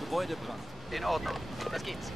Gebäudebrand. In Ordnung. Was geht's?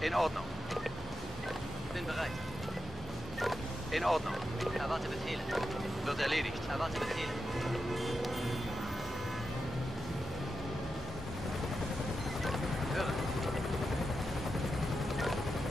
In Ordnung. Bin bereit. In Ordnung. Erwarte Befehle. Wird erledigt. Erwarte Befehle. Höre.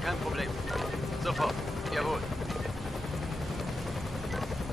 Kein Problem. Sofort. Jawohl.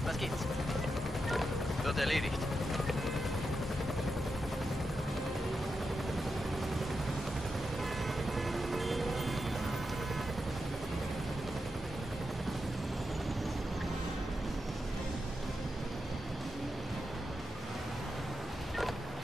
Was geht's? Wird erledigt.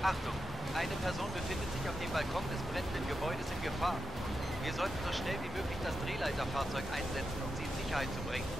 Achtung! Eine Person befindet sich auf dem Balkon des brennenden Gebäudes in Gefahr. Wir sollten so schnell wie möglich das Drehleiterfahrzeug einsetzen, um sie in Sicherheit zu bringen.